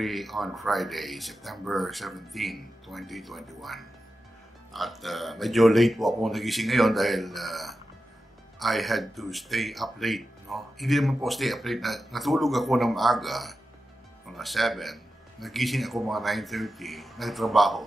6.03 on Friday, September 17, 2021. At uh, medyo late po ako nagising ngayon dahil uh, I had to stay up late. No? Hindi naman po stay up late. Na, natulog ako ng maaga, mga 7. Nagising ako mga 9.30. Nagtrabaho.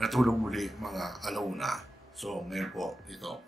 Natulog muli mga alauna. So ngayon po, ito.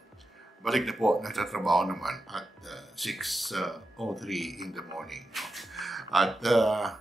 Balik na po, nagtatrabaho naman at uh, 6.03 in the morning. At uh,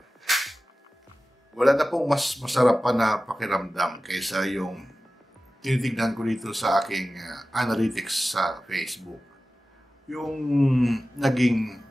wala na pong mas masarap pa na pakiramdam kaysa yung tinitignan ko dito sa aking uh, analytics sa Facebook. Yung naging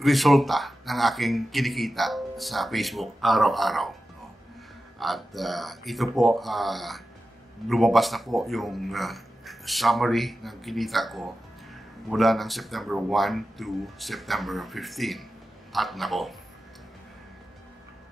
resulta ng aking kinikita sa Facebook araw-araw. No? At uh, ito po, uh, lumabas na po yung uh, summary ng kinita ko mula ng September 1 to September 15. At nako,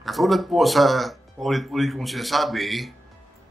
Katulad po sa ulit-ulit kong sinasabi,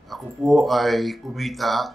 ako po ay kumita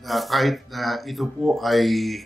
na kahit na ito po ay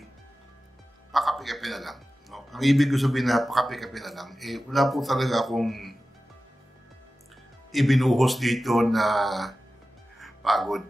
pakapi-kapi na lang. No? Ang ibig ko sabihin na pakapi-kapi na lang, eh wala po talaga akong ibinuhos dito na pagod.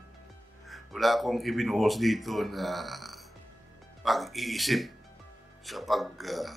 Wala akong ibinuhos dito na pag-iisip sa pag uh,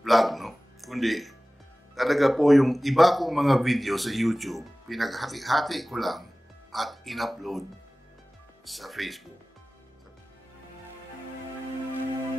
vlog, no? Kundi talaga po yung iba kong mga video sa YouTube, pinaghati-hati ko lang at in-upload sa Facebook.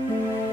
At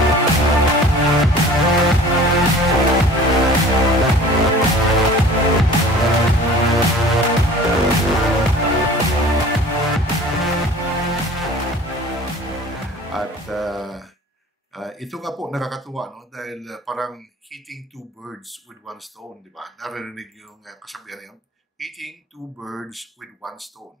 nakakatuwa no dahil uh, parang hitting two birds with one stone, di ba? Narinig yung uh, kasabihan na yun, hitting two birds with one stone.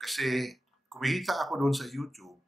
Kasi kumihita ako doon sa YouTube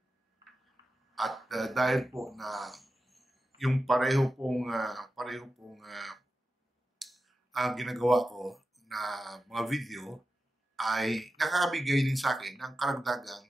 at uh, dahil po na yung pareho pong uh, pareho pong uh, uh, ginagawa ko na mga video ay nakakabigay din sa akin ng karagdagang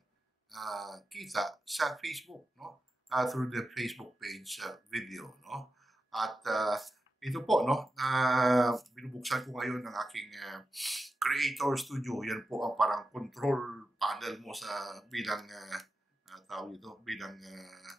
uh, kita sa Facebook, no? Uh, through the Facebook page uh, video. No? At uh, ito po, no, uh, binubuksan ko ngayon ng aking uh, Creator Studio. Yan po ang parang control panel mo sa bilang uh, uh, tawag ito, bilang uh,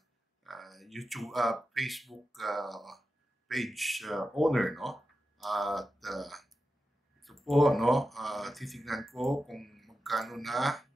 uh, YouTube, uh, Facebook uh, page uh, owner, no? At uh, ito po, no, uh, titignan ko kung magkano na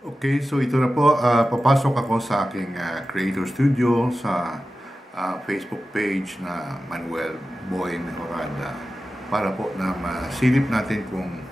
Okay, so ito na po. Uh, papasok ako sa aking uh, Creator Studio sa uh, Facebook page na Manuel Boy Mejorada para po na masilip natin kung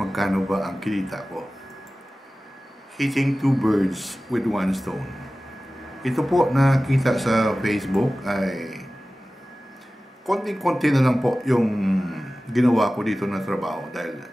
magkano ba ang kilita ko. Hitting two birds with one stone. Ito po na kita sa Facebook ay konting-konti na lang po yung ginawa ko dito na trabaho dahil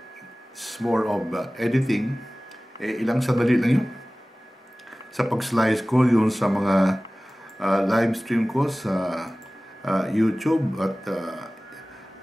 it's more of uh, editing eh, ilang sandali lang yun. Sa pag-slice ko yun sa mga uh, live stream ko sa uh, YouTube at uh,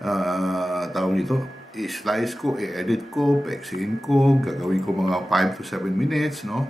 uh, tawag nito, i-slice ko, i-edit ko, pexin ko, gagawin ko mga 5 to 7 minutes, no?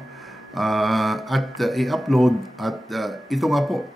Uh, at uh, i-upload at uh, ito nga po,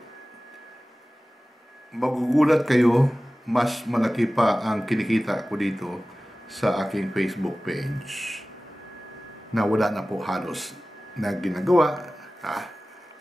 magugulat kayo, mas malaki pa ang kinikita ko dito sa aking Facebook page na wala na po halos na ginagawa, ha?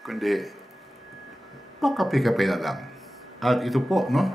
kundi pakapi-kapi na lang. At ito po, no?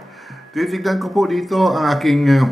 Titignan ko po dito ang aking uh,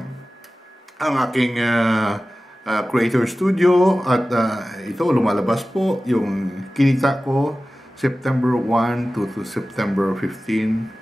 ang aking uh, uh, Creator Studio at uh, ito lumalabas po yung kinita ko September 1 to, to September 15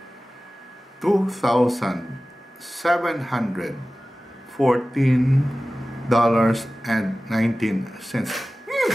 2,714 dollars and 19 cents. Hmm.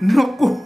Naku!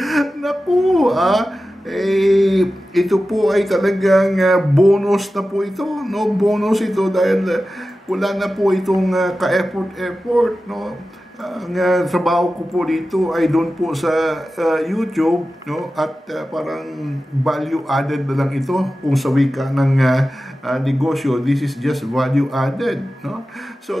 Naku, ah! Eh, ito po ay talagang uh, bonus na po ito, no? Bonus ito dahil uh, wala na po itong uh, ka-effort-effort, no? Ang uh, trabaho ko po dito ay doon po sa uh, YouTube no? At uh, parang value added na lang ito kung sa wika ng uh, uh, negosyo. This is just value added no? So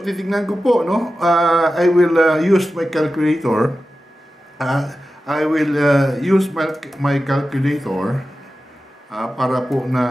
titingnan ko po no? Uh, I will uh, use my calculator. Uh, I will uh, use my, my calculator uh, para po na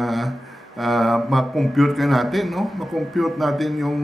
uh, ma-compute natin, no? Ma-compute natin yung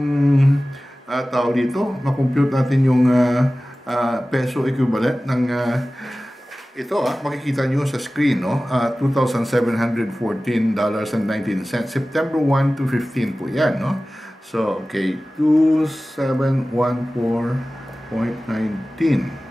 uh, tao dito, ma-compute natin yung uh, uh, peso equivalent ng uh, ito ah, makikita nyo sa screen, no? Uh, $2,714.19. September 1 to 15 po yan, no? So, okay, 2714.19.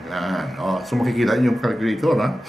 Yan. Oh, so, makikita nyo yung calculator, ha?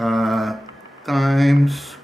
Uh, times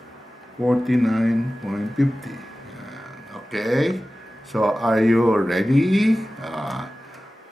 49.50. Okay? So, are you ready? Uh,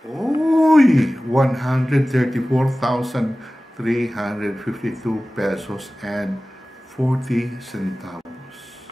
Uy! 134,000 352 pesos and 40 centavos.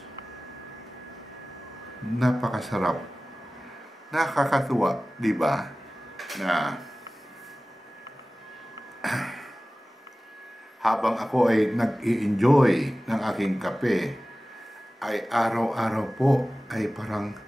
Napakasarap. Nakakatuwa, di ba? Na habang ako ay nag-i-enjoy ng aking kape, ay araw-araw po ay parang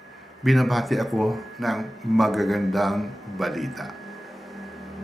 binabati ako ng magagandang balita.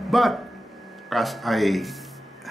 But, as I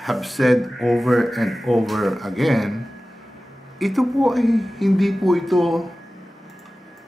have said over and over again, ito po ay hindi po ito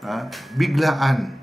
ha, biglaan.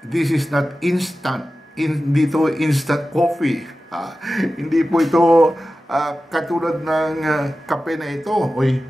This is not instant. Hindi ito instant coffee. Ha? Hindi po ito uh, katulad ng uh, kape na ito. Oy,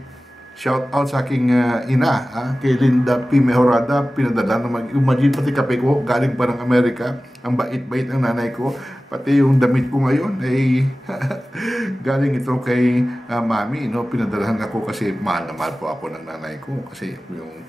shout out sa aking uh, ina, ha? kay Linda P. Mejorada, pinadala naman, imagine pati kape ko, galing pa ng Amerika, ang bait-bait ng nanay ko, Pati yung damit ko ngayon ay galing ito kay uh, mami, no? Pinadalahan ako kasi mahal na mahal po ako ng nanay ko kasi yung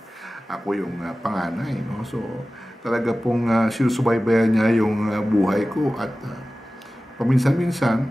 ako yung uh, panganay, no? So talaga pong uh, sinusubaybayan niya yung uh, buhay ko at uh, paminsan-minsan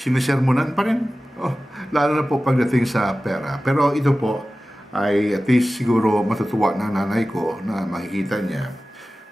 sinisermonan pa rin. Oh, lalo na po pagdating sa pera. Pero ito po ay at least siguro matutuwa ng nanay ko na makikita niya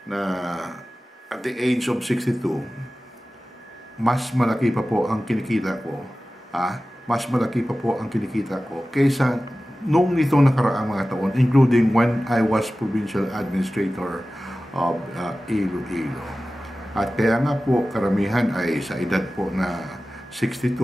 na at the age of 62, mas malaki pa po ang kinikita ko, ah, mas malaki pa po ang kinikita ko kaysa noong nitong nakaraang mga taon, including when I was provincial administrator of uh, Iloilo. At kaya nga po, karamihan ay sa edad po na 62,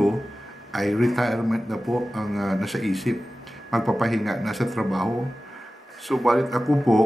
ay retirement na po ang uh, nasa isip. Magpapahinga na sa trabaho. Subalit ako po,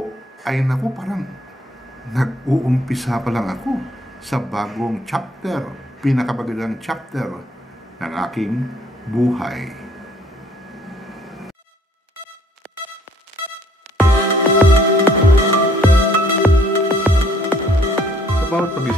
ay naku parang nag-uumpisa pa lang ako sa bagong chapter, pinakamagandang chapter ng aking buhay.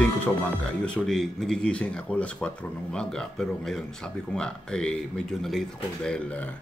5 sa umaga. Usually, nagigising ako alas 4 ng umaga. Pero ngayon, sabi ko nga, eh, medyo na late ako dahil uh,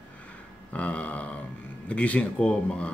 uh, nagising ako mga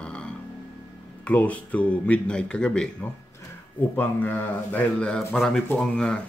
close to midnight kagabi, no? Upang, uh, dahil uh, marami po ang uh,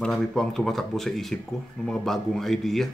marami po ang tumatakbo sa isip ko ng mga bagong idea.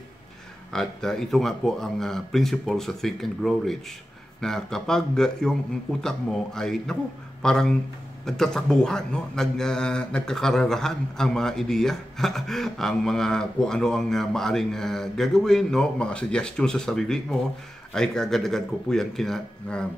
At uh, ito nga po ang uh, principle sa Think and Grow Rich na kapag yung utak mo ay, naku, parang nagtatakbuhan no? Nag uh, nagkakararahan ang mga ideya ang mga kung ano ang uh, maaring uh, gagawin no? Mga suggestions sa sarili mo ay kagad-agad ko po yan kina uh,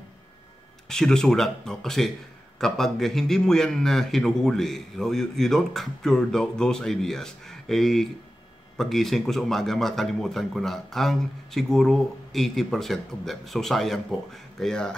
sinusulat no? Kasi kapag hindi mo yan uh, hinuhuli, you know, you, you don't capture the, those ideas, eh, pagising ko sa umaga, makakalimutan ko na ang siguro 80% of them. So, sayang po. Kaya,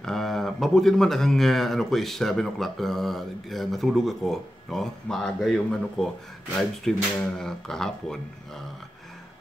uh, mabuti naman ang uh, ano ko is 7 o'clock uh, natulog ako, no? Maaga yung ano ko, live stream uh, kahapon. Uh,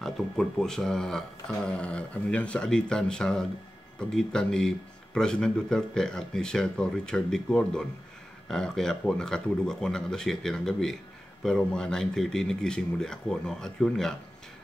uh, tungkol po sa uh, ano yan sa alitan sa pagitan ni President Duterte at ni Senator Richard D. Gordon. Uh, kaya po nakatulog ako ng alas 7 ng gabi. Pero mga 9.30 nagising muli ako. No? At yun nga,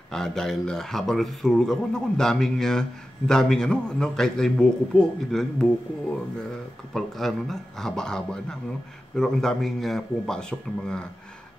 uh, dahil uh, habang natutulog ako, naku, daming, uh, daming ano, no? kahit na yung buko po, yung buko, uh, kapal, ano na, haba-haba na. No? Pero ang daming uh, pumapasok ng mga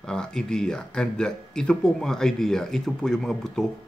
uh, idea. And uh, ito po mga idea, ito po yung mga buto.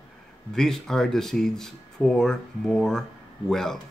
These are the seeds for more wealth.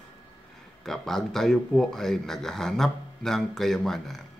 Kapag tayo po ay naghahanap ng kayamanan,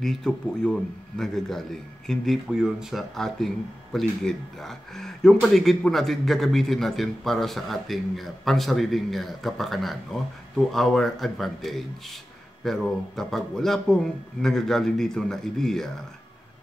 dito po yun nagagaling. Hindi po yun sa ating paligid. Ha? Yung paligid po natin, gagamitin natin para sa ating uh, pansariling uh, kapakanan, no? to our advantage. Pero kapag wala pong nagagaling dito na ideya,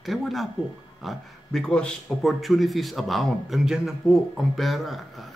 eh wala po. Ah, because opportunities abound. Andiyan na po ang pera. Ah,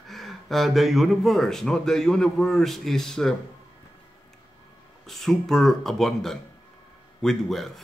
uh, the universe, no? The universe is uh, super abundant with wealth.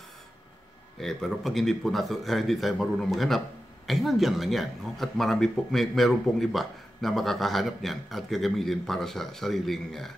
Eh, pero pag hindi po nato, eh, hindi tayo marunong maghanap, ay nandiyan lang yan. No? At marami po, may, meron pong iba na makakahanap niyan at gagamitin para sa sariling uh,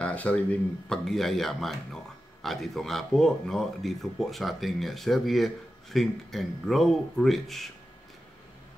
uh, sariling pagyayaman. No? At ito nga po, no, dito po sa ating serye, Think and Grow Rich,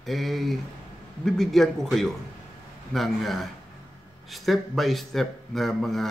eh, bibigyan ko kayo ng uh, step by step na mga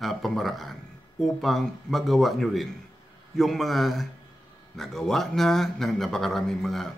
uh, pamaraan upang magawa nyo rin yung mga nagawa na ng napakaraming mga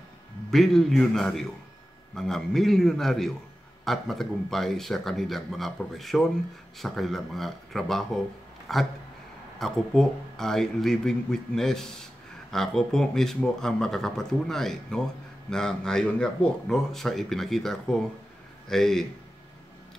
bilyonaryo, mga milyonaryo at matagumpay sa kanilang mga profesyon, sa kanilang mga trabaho at ako po ay living witness. Ako po mismo ang makakapatunay no na ngayon nga po no sa ipinakita ko ay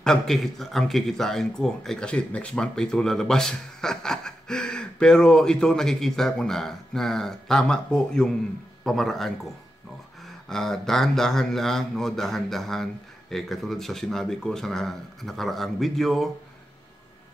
ang, kikita, ang kikitain ko ay kasi next month pa ito lalabas. Pero ito nakikita ko na na tama po yung pamaraan ko. No? Uh, dahan-dahan lang, no? dahan-dahan. Eh, katulad sa sinabi ko sa na, nakaraang video,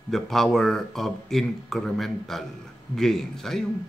the power of incremental gains. Ay, yung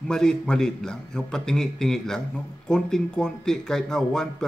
maliit-maliit lang, yung patingi-tingi lang, no? konting-konti, kahit na 1%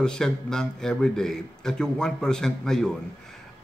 lang every day, at yung 1% na yun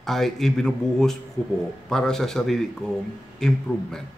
ay ibinubuhos ko po para sa sarili kong improvement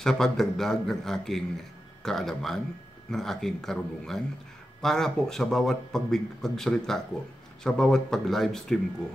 sa pagdagdag ng aking kaalaman, ng aking karunungan, para po sa bawat pagbig, pagsalita ko, sa bawat pag-live stream ko,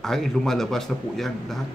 ay lumalabas na po yan lahat.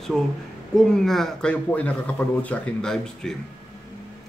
So, kung uh, kayo po ay nakakapanood sa aking live stream,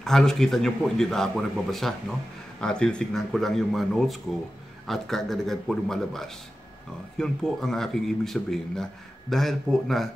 halos kita nyo po, hindi na ako nagbabasa, no? Uh, tinitignan ko lang yung mga notes ko at kagad po lumalabas. No? Yun po ang aking ibig sabihin na dahil po na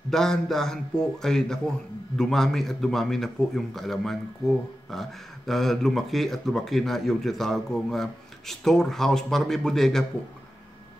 dahan-dahan po ay nako dumami at dumami na po yung kaalaman ko ha? Uh, lumaki at lumaki na yung tinatawag kong uh, storehouse para may bodega po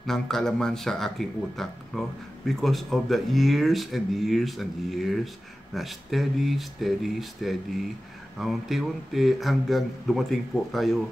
ng kalaman sa aking utak no because of the years and years and years na steady steady steady unti-unti hanggang dumating po tayo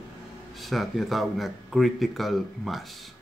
sa tinatawag na critical mass.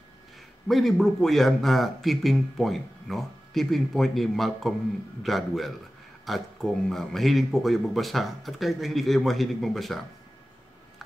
May libro po yan na tipping point, no? Tipping point ni Malcolm Gladwell. At kung uh, mahilig po kayo magbasa, at kahit na hindi kayo mahilig magbasa,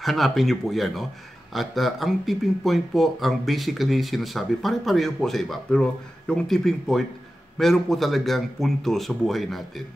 hanapin niyo po yan, no? At uh, ang tipping point po, ang basically sinasabi, pare-pareho po sa iba. Pero yung tipping point, meron po talagang punto sa buhay natin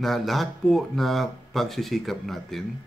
na lahat po na pagsisikap natin,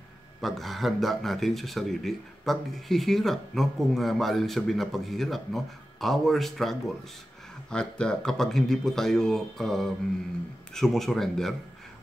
paghahanda natin sa sarili, paghihirap, no? Kung uh, maaaring sabihin na paghihirap, no? Our struggles. At uh, kapag hindi po tayo um, sumusurrender,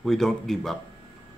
we don't give up.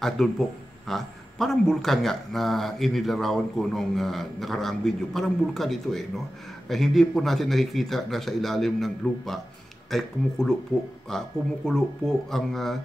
At doon po, ha? Parang bulkan nga na inilarawan ko nung uh, nakaraang video. Parang bulkan ito eh, no? Eh, hindi po natin nakikita na sa ilalim ng lupa ay kumukulo po, uh, kumukulo po ang uh,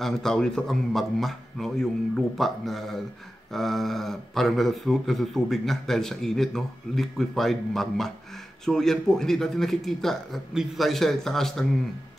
ang tawag nito ang magma, no? Yung lupa na uh, parang natutubig na dahil sa init, no? Liquefied magma. So yan po, hindi natin nakikita dito tayo sa taas ng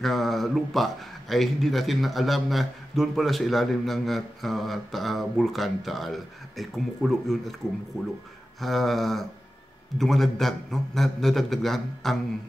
uh, lupa ay hindi natin na alam na doon pala sa ilalim ng uh, ta- bulkan Taal ay kumukulo yun at kumukulo. Uh, dumadagdag, no? Nadagdagan ang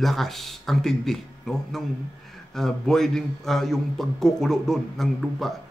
lakas, ang tindi, no? Nung uh, boiling uh, yung pagkukulo doon ng lupa.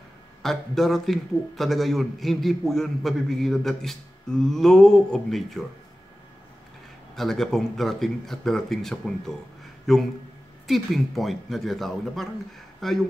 At darating po talaga yun. Hindi po yun mapipigilan. That is law of nature. Talaga pong darating at darating sa punto. Yung tipping point na tinatawag na parang uh, yung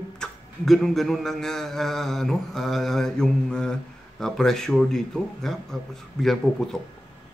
ganun-ganun ng uh, ano uh, yung uh, uh, pressure dito yeah, uh, biglang puputok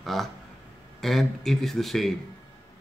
ah and it is the same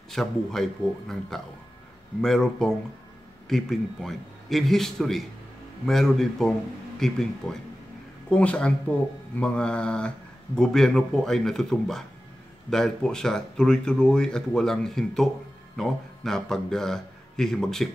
sa buhay po ng tao meron pong tipping point. In history, meron din pong tipping point. Kung saan po mga gobyerno po ay natutumba dahil po sa tuloy-tuloy at walang hinto no na pag uh,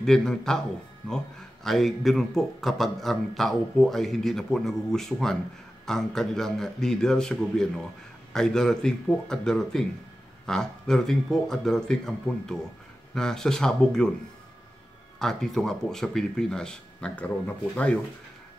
din ng tao no ay ganoon po kapag ang tao po ay hindi na po nagugustuhan ang kanilang leader sa gobyerno ay darating po at darating ha darating po at darating ang punto na sasabog yun at dito nga po sa Pilipinas, nagkaroon na po tayo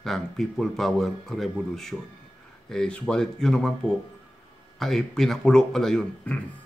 ng People Power Revolution. Eh, subalit yun naman po ay pinakulo pala yun.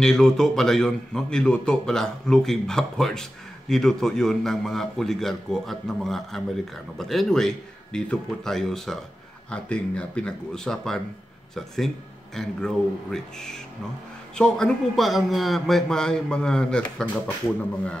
niluto pala yun, no? niluto pala looking backwards niluto yun ng mga oligarko at ng mga Amerikano. But anyway, dito po tayo sa ating uh, pinag-uusapan sa Think and Grow Rich. No? So ano po ba ang uh, may, may mga natanggap ako ng mga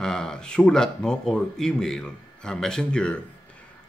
uh, sulat no or email, uh, messenger,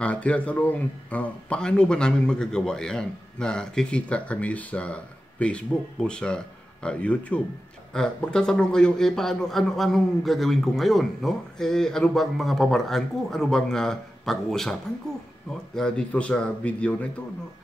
uh, tinatanong uh, paano ba namin magagawa yan na kikita kami sa Facebook o sa uh, YouTube uh, magtatanong kayo, eh paano, ano, anong gagawin ko ngayon, no? Eh, ano bang mga pamaraan ko? Ano bang uh, pag-uusapan ko, no? Uh, dito sa video na ito, no?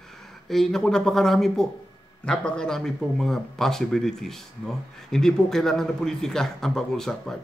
Eh, naku, napakarami po. Napakarami po mga possibilities, no? Hindi po kailangan na politika ang pag-uusapan.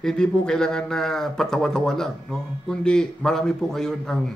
Hindi po kailangan na patawa-tawa lang, no? Kundi marami po ngayon ang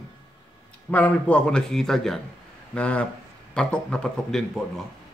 marami po ako nakikita diyan na patok na patok din po, no?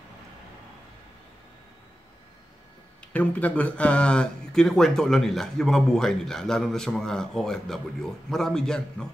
yung pinag uh, kinikwento lang nila, yung mga buhay nila, lalo na sa mga OFW, marami diyan, no?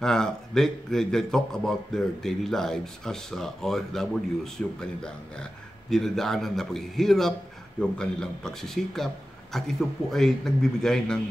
Uh, they, they, they talk about their daily lives as uh, OFWs, yung kanilang uh, dinadaanan na paghihirap, yung kanilang pagsisikap, at ito po ay nagbibigay ng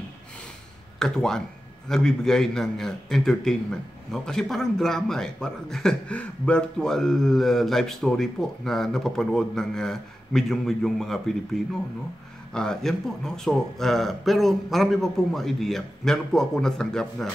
katuwaan, nagbibigay ng uh, entertainment, no? Kasi parang drama eh, parang virtual uh, life story po na napapanood ng uh, milyong-milyong mga Pilipino, no? Uh, yan po, no? So, uh, pero marami pa po mga ideya. Meron po ako natanggap na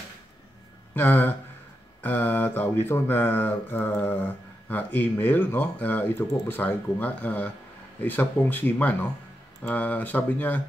na uh, tawag dito na uh, uh, email, no? Uh, ito po, basahin ko nga. Uh, isa pong sima, no? Uh, sabi niya,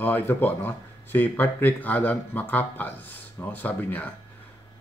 uh, ito po, no? Si Patrick Alan Macapaz, no? Sabi niya,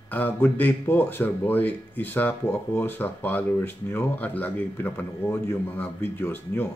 Uh, good day po, Sir Boy. Isa po ako sa followers niyo at laging pinapanood yung mga videos niyo.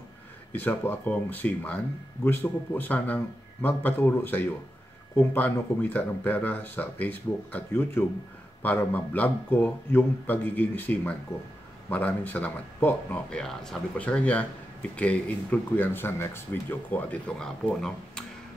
Isa po akong seaman. Gusto ko po sanang magpaturo sa iyo kung paano kumita ng pera sa Facebook at YouTube para ma-vlog ko yung pagiging seaman ko. Maraming salamat po. No? Kaya sabi ko sa kanya, i-include ko yan sa next video ko at ito nga po. No?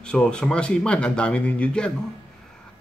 So, sa mga seaman, ang dami ninyo dyan. No?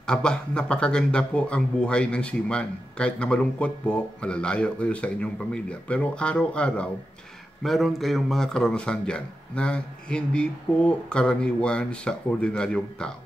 Aba, napakaganda po ang buhay ng siman. Kahit na malungkot po, malalayo kayo sa inyong pamilya. Pero araw-araw, meron kayong mga karanasan dyan na hindi po karaniwan sa ordinaryong tao.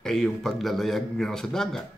Ay yung paglalayag nyo sa dagat,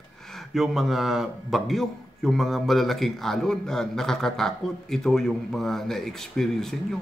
yung mga bagyo, yung mga malalaking alon na nakakatakot, ito yung mga na-experience niyo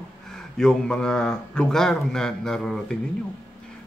yung mga lugar na nararating ninyo.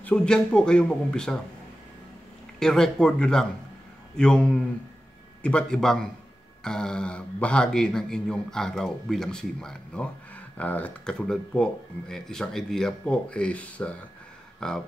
So, dyan po kayo magumpisa i-record nyo lang yung iba't ibang uh, bahagi ng inyong araw bilang seaman. No? Uh, katulad po, eh, isang idea po is uh, uh,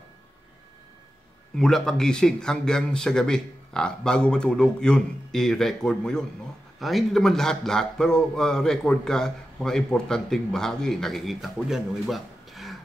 mula pagising hanggang sa gabi, uh, bago matulog, yun, i-record mo yun. No? Uh, hindi naman lahat-lahat, pero uh, record ka mga importanteng bahagi. Nakikita ko dyan, yung iba.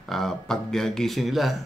Uh, pag gising nila,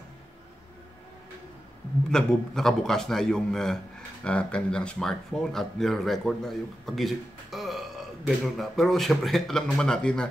nakabukas na yung uh, uh, kanilang smartphone at nire-record na yung pagising. Uh, ganun na. Pero syempre, alam naman natin na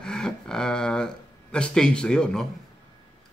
uh, na stage na yun, no?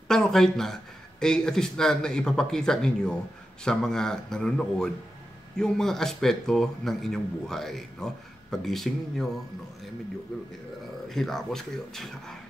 Pero kahit na, eh, at least na, na ipapakita ninyo sa mga nanonood yung mga aspeto ng inyong buhay, no? Pagising ninyo, no? Eh, medyo uh, hilamos kayo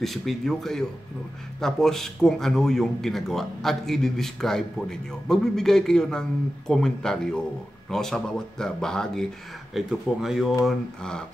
sisipidyo kayo. No? Tapos kung ano yung ginagawa at i-describe po ninyo. Magbibigay kayo ng komentaryo no, sa bawat uh, bahagi. Ito po ngayon, uh,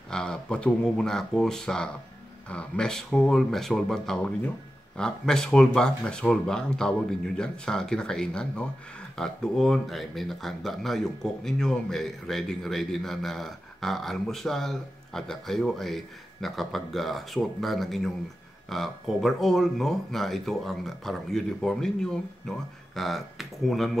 uh, patungo muna ako sa uh, mess hall. Mess hall ba ang tawag ninyo? Uh, mess hall ba? Mess hall ba ang tawag ninyo dyan sa kinakainan? No? At doon ay may nakahanda na yung cook ninyo, may ready-ready na na uh, almusal, at uh, kayo ay nakapag-suot uh, na ng inyong uh, coverall, no? Na ito ang parang uniform ninyo, no? Uh, kunan mo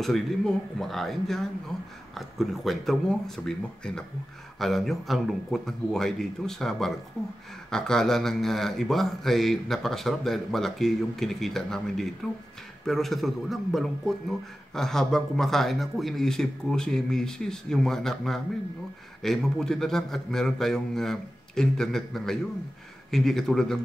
sarili mo, kumakain diyan, no? At kunikwento mo, sabi mo, ay naku, alam nyo, ang lungkot ng buhay dito sa barko. Akala ng uh, iba ay napakasarap dahil malaki yung kinikita namin dito. Pero sa totoo lang, malungkot, no? Uh, habang kumakain ako, iniisip ko si Mrs., yung mga anak namin, no? Eh, mabuti na lang at meron tayong uh, internet na ngayon. Hindi katulad ng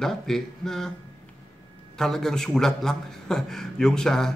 dati na talagang sulat lang yung sa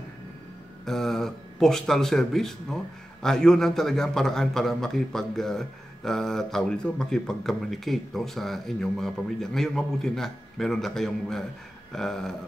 uh, postal service, no? Uh, yun ang talaga ang paraan para makipag uh, uh, tawag dito, makipag-communicate no, sa inyong mga pamilya. Ngayon, mabuti na. Meron na kayong uh, uh,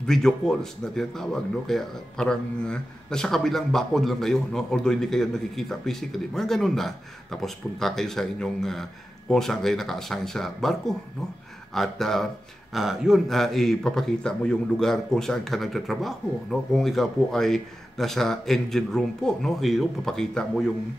video calls na tinatawag, no? Kaya parang uh, nasa kabilang bakod lang kayo, no? Although hindi kayo nakikita physically. Mga ganun na. Tapos punta kayo sa inyong uh, kung saan kayo naka-assign sa barko, no? At uh, uh, yun, uh, ipapakita mo yung lugar kung saan ka nagtatrabaho, no? Kung ikaw po ay nasa engine room po, no? Iyo, papakita mo yung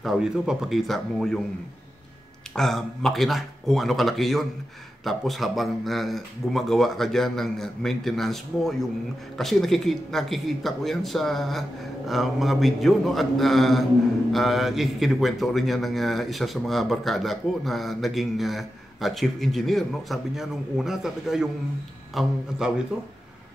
tawag dito, papakita mo yung uh, makina, kung ano kalaki yun tapos habang uh, gumagawa ka dyan ng maintenance mo, yung kasi nakikita, nakikita ko yan sa uh, mga video no at uh, uh, ikinikwento rin yan ng uh, isa sa mga barkada ko na naging uh, uh, chief engineer no. Sabi niya nung una talaga yung ang, ang tawag ito,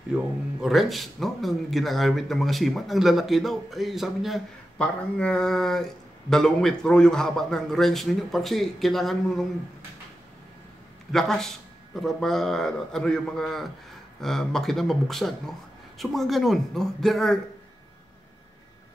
yung wrench no ng ginagamit ng mga seaman, ang lalaki daw. Ay sabi niya parang uh, dalawang metro yung haba ng wrench ninyo. Kasi kailangan mo nung lakas para ma, ano yung mga uh, makina mabuksan, no? So mga ganun, no? There are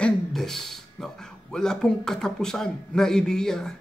endless, no? Wala pong katapusan na ideya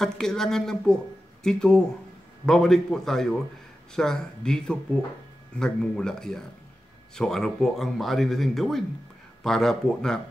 at kailangan lang po ito, babalik po tayo sa dito po nagmula yan. So ano po ang maaari natin gawin para po na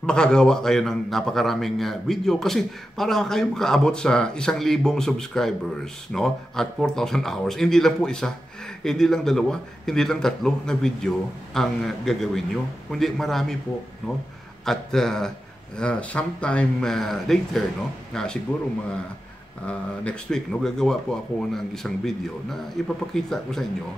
makagawa kayo ng napakaraming uh, video? Kasi para kayo makaabot sa isang libong subscribers no? At 4,000 hours hindi lang po isa hindi lang dalawa hindi lang tatlo na video ang uh, gagawin nyo. Kundi marami po no? At uh, uh, sometime uh, later no? Na siguro mga uh, next week no gagawa po ako ng isang video na ipapakita ko sa inyo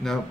na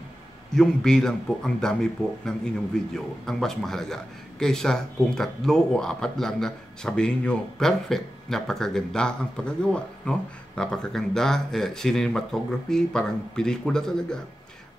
yung bilang po, ang dami po ng inyong video ang mas mahalaga kaysa kung tatlo o apat lang na sabihin nyo perfect, napakaganda ang pagkagawa, no? Napakaganda, eh, cinematography, parang pelikula talaga.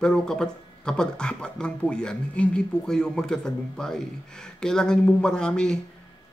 Pero kapag kapag apat lang po yan, hindi po kayo magtatagumpay. Kailangan mo marami.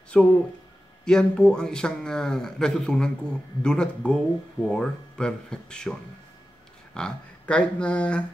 So, yan po ang isang uh, natutunan ko. Do not go for perfection. Ah, kahit na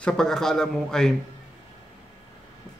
sa pag-akala mo ay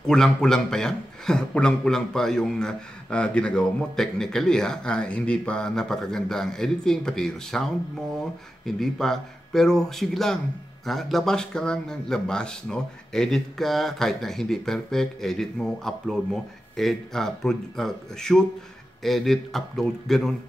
kulang-kulang pa yan. kulang-kulang pa yung uh, ginagawa mo technically ha. Uh, hindi pa napakaganda ang editing, pati yung sound mo, hindi pa. Pero sige lang, ha? labas ka lang ng labas, no? Edit ka, kahit na hindi perfect, edit mo, upload mo, ed, uh, uh, shoot, edit, upload, ganun.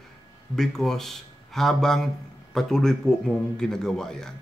Because habang patuloy po mong ginagawa yan,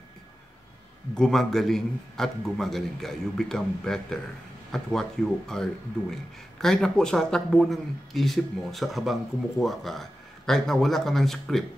gumagaling at gumagaling ka. You become better at what you are doing. Kahit na po sa takbo ng isip mo, sa habang kumukuha ka, kahit na wala ka ng script,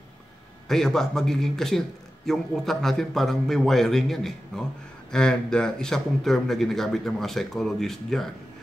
ay aba, magiging, kasi yung utak natin parang may wiring yan eh, no? And uh, isa pong term na ginagamit ng mga psychologists diyan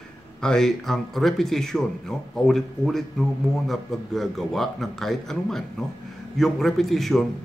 ay ang repetition, no? Paulit-ulit no, mo na paggagawa ng kahit anuman, no? Yung repetition,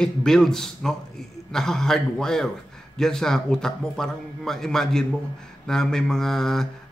it builds, no? naha-hardwire diyan sa utak mo. Parang ma-imagine mo na may mga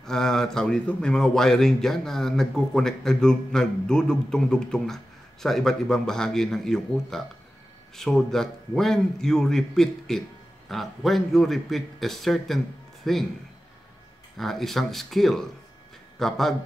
uh, tawag dito, may mga wiring diyan na nagko-connect, nagdudugtong-dugtong na sa iba't ibang bahagi ng iyong utak. So that when you repeat it, uh, when you repeat a certain thing, uh, isang skill, kapag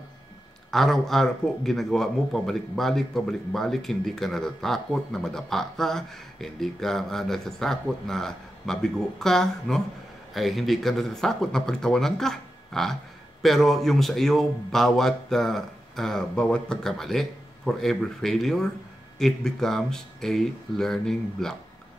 araw-araw po ginagawa mo pabalik-balik, pabalik-balik, hindi ka natatakot na madapa ka, hindi ka uh, natatakot na mabigo ka, no? Ay hindi ka natatakot na pagtawanan ka, ha? Pero yung sa iyo bawat uh, uh, bawat pagkamali, for every failure, it becomes a learning block.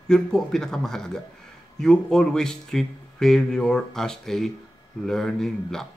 Yun po ang pinakamahalaga. You always treat failure as a learning block.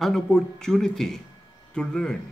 An opportunity to learn.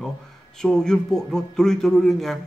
No? So, yun po, no, tuloy-tuloy rin yan.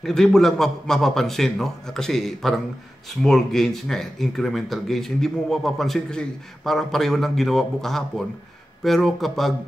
Hindi mo lang mapapansin, no? Kasi parang small gains nga, eh, incremental gains. Hindi mo mapapansin kasi parang pareho lang ginawa mo kahapon. Pero kapag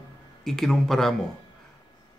ikinumpara mo,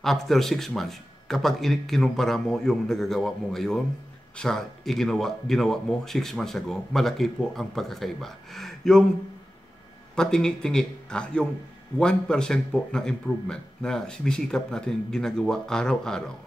after six months, kapag ikinumpara mo yung nagagawa mo ngayon sa iginawa, ginawa mo six months ago, malaki po ang pagkakaiba. Yung patingi-tingi, ah, yung 1% po na improvement na sinisikap natin ginagawa araw-araw.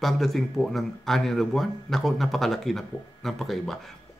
Pagdating po ng anin na buwan, nako, napakalaki na po ng pakaiba.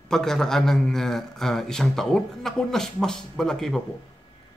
Pagkaraan ng uh, uh, isang taon, nako, nas, mas malaki pa po.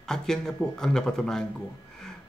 At yan nga po ang napatunayan ko.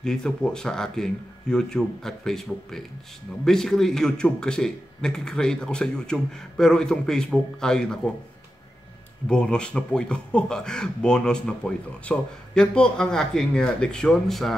dito po sa aking YouTube at Facebook page. No? Basically, YouTube kasi nag-create ako sa YouTube. Pero itong Facebook ay, nako, bonus na po ito. bonus na po ito. So, yan po ang aking uh, leksyon sa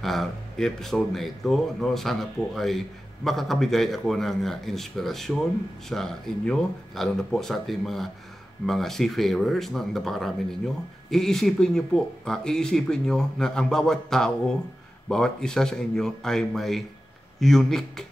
uh, episode na ito. No? Sana po ay makakabigay ako ng uh, inspirasyon sa inyo, lalo na po sa ating mga mga seafarers, no, ang napakarami ninyo. Iisipin niyo po, uh, iisipin niyo na ang bawat tao, bawat isa sa inyo ay may unique,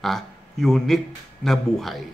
ah, unique na buhay.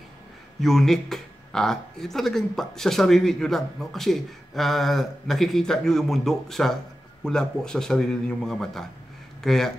Unique ah, eh, talagang pa, sa sarili niyo lang, no? Kasi uh, nakikita niyo yung mundo sa mula po sa sarili niyo mga mata. Kaya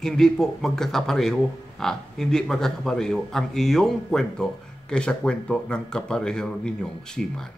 hindi po magkakapareho, ah, hindi magkakapareho ang iyong kwento kaysa kwento ng kapareho ninyong seaman.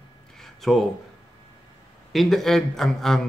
So, in the end, ang ang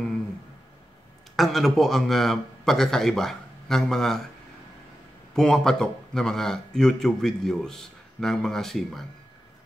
ang ano po ang uh, pagkakaiba ng mga pumapatok na mga YouTube videos ng mga seaman,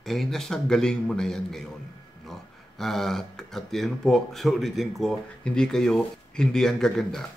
eh nasa galing mo na yan ngayon. No? Uh, at yan po, so ulitin ko, hindi kayo, hindi yan gaganda.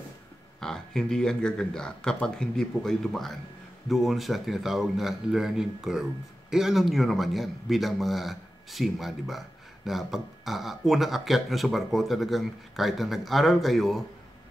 Ah, hindi yan gaganda kapag hindi po kayo dumaan doon sa tinatawag na learning curve eh alam niyo naman yan bilang mga sima, di ba? Na pag uh, unang akyat nyo sa barko, talagang kahit na nag-aral kayo,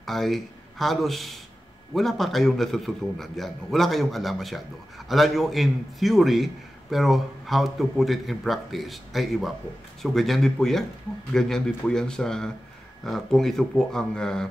ay halos wala pa kayong natututunan dyan. No? Wala kayong alam masyado. Alam nyo in theory, pero how to put it in practice ay iba po. So, ganyan din po yan. Ganyan din po yan sa, uh, kung ito po ang uh,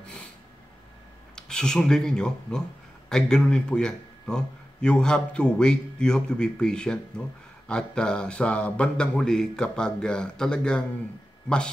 susundin ninyo, no? ay ganun din po yan. No? you have to wait, you have to be patient, no? At uh, sa bandang huli, kapag uh, talagang mas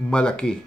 malaki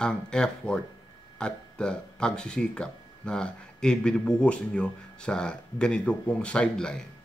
ang effort at uh, pagsisikap na ibinubuhos ninyo sa ganito pong sideline,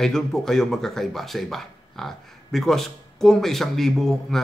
ay doon po kayo magkakaiba sa iba. Ha? Because kung may isang libo na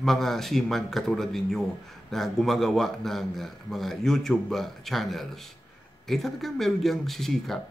mga seaman katulad ninyo na gumagawa ng uh, mga YouTube uh, channels, eh talagang meron diyang sisikap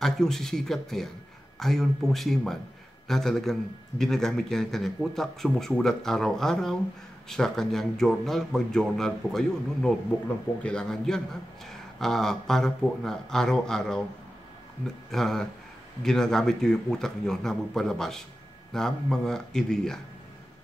at yung sisikat na yan, ayon pong siman na talagang ginagamit niya ng kanyang utak, sumusulat araw-araw sa kanyang journal. Mag-journal po kayo, no? notebook lang po ang kailangan dyan. Ha? Uh, para po na araw-araw uh, ginagamit niyo yung utak niyo na magpalabas ng mga ideya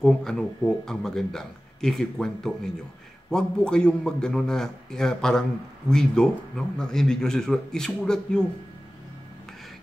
kung ano po ang magandang ikikwento ninyo. Huwag po kayong mag ano na uh, parang widow, no? Na hindi niyo sisulat. Isulat niyo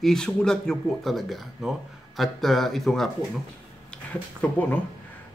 isulat nyo po talaga, no? At uh, ito nga po, no? ito po, no?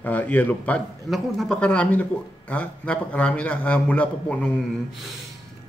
Uh, yellow pad. Naku, napakarami na po. Ha? Napakarami na. Uh, mula pa po nung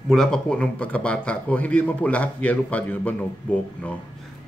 mula pa po nung pagkabata ko. Hindi naman po lahat yellow pad. Yung iba notebook, no?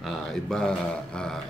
Uh, iba uh,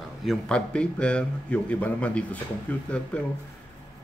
uh, yung pad paper, yung iba naman dito sa computer. Pero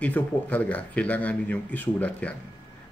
ito po talaga, kailangan ninyong isulat yan.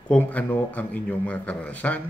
Kung ano ang inyong mga karanasan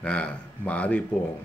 na maaari pong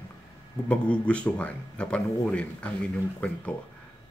magugustuhan na panuorin ang inyong kwento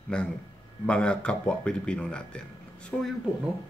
ng mga kapwa Pilipino natin. So, yun po, no?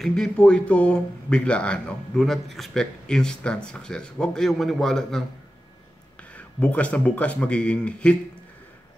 Hindi po ito biglaan, no? Do not expect instant success. Huwag kayong maniwala ng bukas na bukas magiging hit,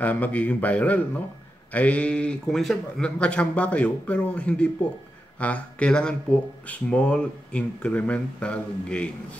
uh, magiging viral, no? Ay, kung minsan, makachamba kayo, pero hindi po. Ah, kailangan po small incremental gains.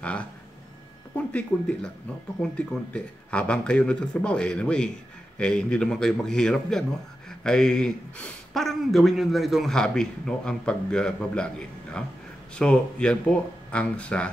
Ah, kunti-kunti lang, no? Pakunti-kunti. Habang kayo nagtatrabaho, anyway, eh, hindi naman kayo maghihirap diyan, no? Ay, parang gawin nyo lang itong hobby, no? Ang pag-vlogging, no? So, yan po ang sa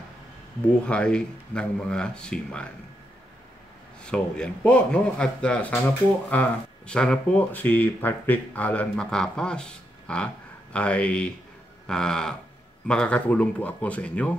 buhay ng mga seaman. So, yan po, no? At uh, sana po, uh, sana po si Patrick Alan Makapas, ha, ay uh, makakatulong po ako sa inyo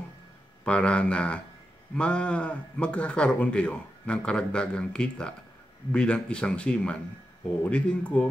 para na ma magkakaroon kayo ng karagdagang kita bilang isang seaman. O ulitin ko,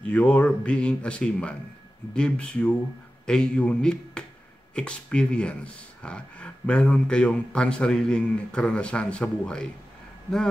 your being a seaman gives you a unique experience. Ha? Meron kayong pansariling karanasan sa buhay na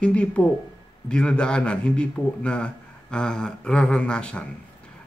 hindi po dinadaanan, hindi po na uh, raranasan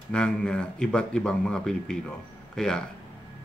ng uh, iba't ibang mga Pilipino. Kaya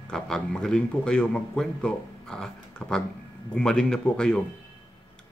kapag magaling po kayo magkwento, uh, kapag gumaling na po kayo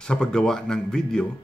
sa paggawa ng video,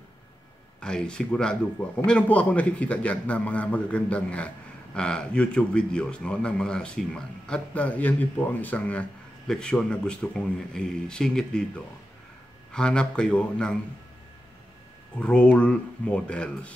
ay sigurado po ako. Meron po ako nakikita diyan na mga magagandang uh, uh, YouTube videos no ng mga seaman. At uh, yan din po ang isang uh, leksyon na gusto kong isingit dito, hanap kayo ng role models.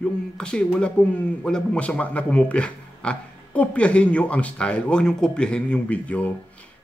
Yung kasi wala pong wala pong masama na pumupya. Ah, kopyahin niyo ang style, huwag niyo kopyahin yung video.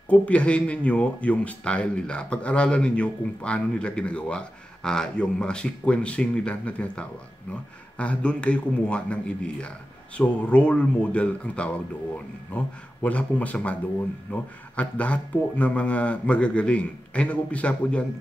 Kopyahin ninyo yung style nila. Pag-aralan ninyo kung paano nila ginagawa, ah, yung mga sequencing nila na tinatawag, no? Ah, doon kayo kumuha ng ideya. So role model ang tawag doon, no? Wala pong masama doon, no? At lahat po ng mga magagaling ay nagumpisa po diyan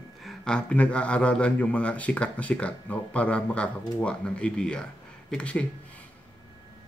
uh, pinag-aaralan yung mga sikat na sikat, no, para makakakuha ng idea. Eh kasi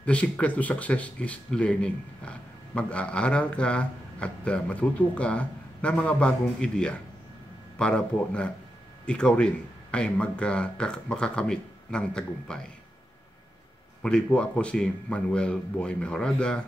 the secret to success is learning. Uh, mag-aaral ka at uh, matuto ka ng mga bagong ideya para po na ikaw rin ay magka, makakamit ng tagumpay. Muli po ako si Manuel Boy Mejorada.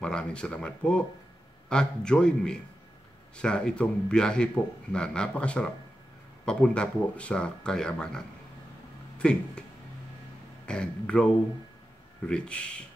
Maraming salamat po at join me sa itong biyahe po na napakasarap papunta po sa kayamanan. Think and grow rich.